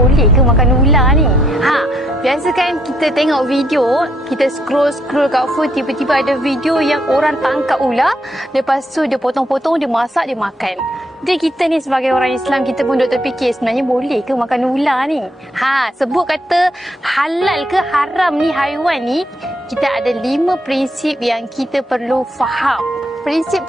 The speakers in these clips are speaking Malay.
boleh ke makan ular ni? Ha, biasa kan kita tengok video, kita scroll-scroll kat phone, tiba-tiba ada video yang orang tangkap ular, lepas tu dia potong-potong, dia masak, dia makan. Jadi kita ni sebagai orang Islam, kita pun duk terfikir sebenarnya boleh ke makan ular ni? Ha, sebut kata halal ke haram ni haiwan ni, kita ada lima prinsip yang kita perlu faham. Prinsip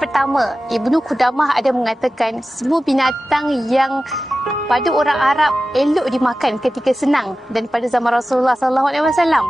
pertama, Ibnu Qudamah ada mengatakan semua binatang yang pada orang Arab elok dimakan ketika senang dan pada zaman Rasulullah sallallahu alaihi wasallam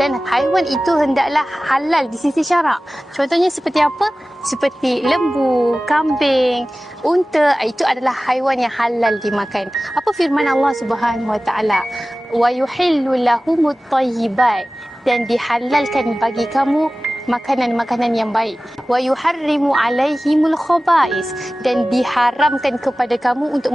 dan haiwan itu hendaklah halal di sisi syarak. Contohnya seperti apa? Seperti lembu, kambing, unta itu adalah haiwan yang halal dimakan. Apa firman Allah Subhanahu wa taala? Wa yuhillu lahumut thayyibat dan dihalalkan bagi kamu makanan-makanan yang baik. Wa yuharrimu alaihimul khaba'is. Dan diharamkan kepada kamu untuk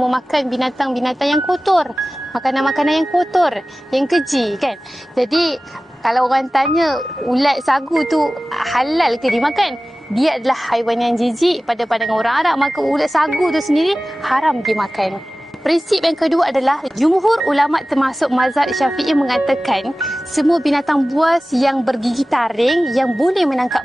memakan binatang-binatang yang kotor. Makanan-makanan yang kotor yang keji kan? Jadi kalau orang tanya ulat sagu tu halal ke dimakan? Dia adalah haiwan yang jijik pada pandangan orang Arab. Maka ulat sagu tu sendiri haram dimakan Prinsip yang kedua adalah jumhur ulama termasuk mazhab Syafi'i mengatakan semua binatang buas yang bergigi taring yang boleh menangkap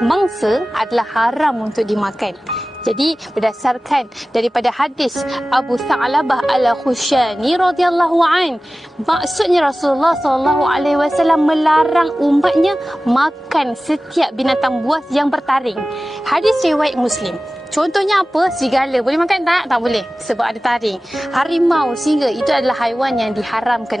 mangsa adalah haram untuk dimakan. Jadi berdasarkan daripada hadis Abu Sa'labah Al-Khushani radhiyallahu an, maksudnya Rasulullah sallallahu alaihi wasallam melarang umatnya makan setiap binatang buas yang bertaring. Hadis riwayat Muslim. Contohnya apa? Serigala. Boleh makan tak? Tak boleh. Sebab ada taring. Harimau, singa itu adalah haiwan yang diharamkan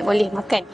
oleh makan.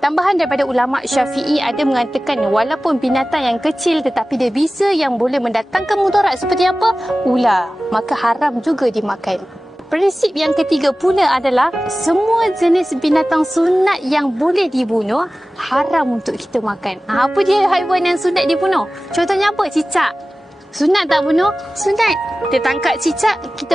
Tambahan daripada ulama Syafi'i ada mengatakan walaupun binatang yang kecil tetapi dia bisa yang boleh mendatangkan mudarat seperti apa? Ular. Maka haram juga dimakan. Prinsip yang ketiga pula adalah semua jenis binatang sunat yang boleh dibunuh haram untuk kita makan. Ha, apa dia haiwan yang sunat dibunuh? Contohnya apa? Cicak. Sunat tak bunuh? Sunat. Dia tangkap cicak, kita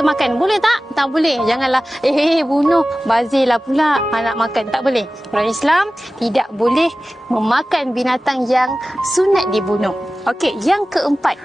makan. Boleh tak? Tak boleh. Janganlah, eh, eh, eh bunuh. Bazirlah pula anak makan. Tak boleh. Orang Islam tidak boleh memakan binatang yang sunat dibunuh. Okey, yang keempat.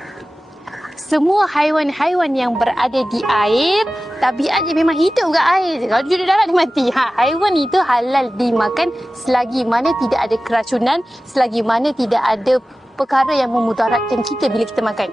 Semua haiwan-haiwan yang berada di air, tabiatnya memang hidup kat air. Kalau duduk darat, dia mati. Ha, haiwan itu halal dimakan selagi mana tidak ada keracunan, selagi mana tidak ada perkara yang memudaratkan kita bila kita makan.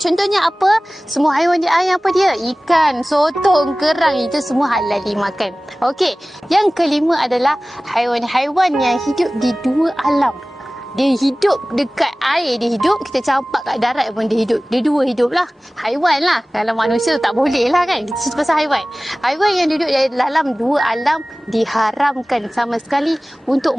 Contohnya apa? Semua haiwan di air apa dia? Ikan, sotong, kerang itu semua halal dimakan. Okey, yang kelima adalah haiwan-haiwan yang hidup di dua alam dia hidup dekat air dia hidup kita campak kat darat pun dia hidup. Dia dua hidup lah. Haiwan lah. Kalau manusia tak boleh lah kan. Kita cerita pasal haiwan. Haiwan yang duduk dalam dua alam diharamkan sama sekali untuk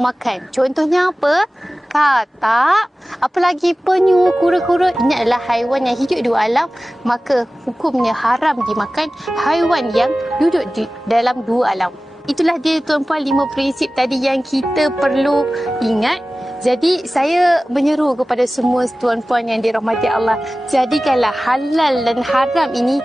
makan. Contohnya apa? Katak. Apalagi penyu kura-kura ini adalah haiwan yang hidup dua alam maka hukumnya haram dimakan haiwan yang duduk di dalam dua alam itulah dia tuan-puan lima prinsip tadi yang kita perlu ingat. Jadi saya menyeru kepada semua tuan-puan yang dirahmati Allah, jadikanlah halal dan haram ini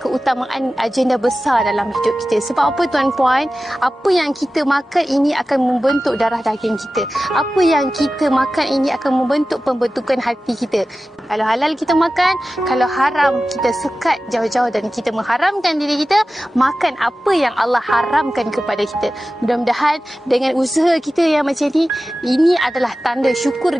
keutamaan agenda besar dalam hidup kita. Sebab apa tuan-puan? Apa yang kita makan ini akan membentuk darah daging kita. Apa yang kita makan ini akan membentuk pembentukan hati kita. Kalau halal kita makan, kalau haram kita sekat jauh-jauh dan kita mengharamkan diri kita makan apa yang Allah haramkan kepada kita. Mudah-mudahan dengan usaha kita yang macam ni, ini adalah tanda syukur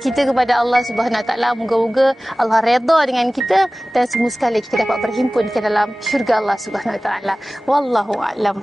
kita kepada Allah Subhanahu Wa Taala. Moga-moga Allah redha dengan kita dan semua sekali kita dapat berhimpun ke dalam syurga Allah Subhanahu Wa Taala. Wallahu a'lam.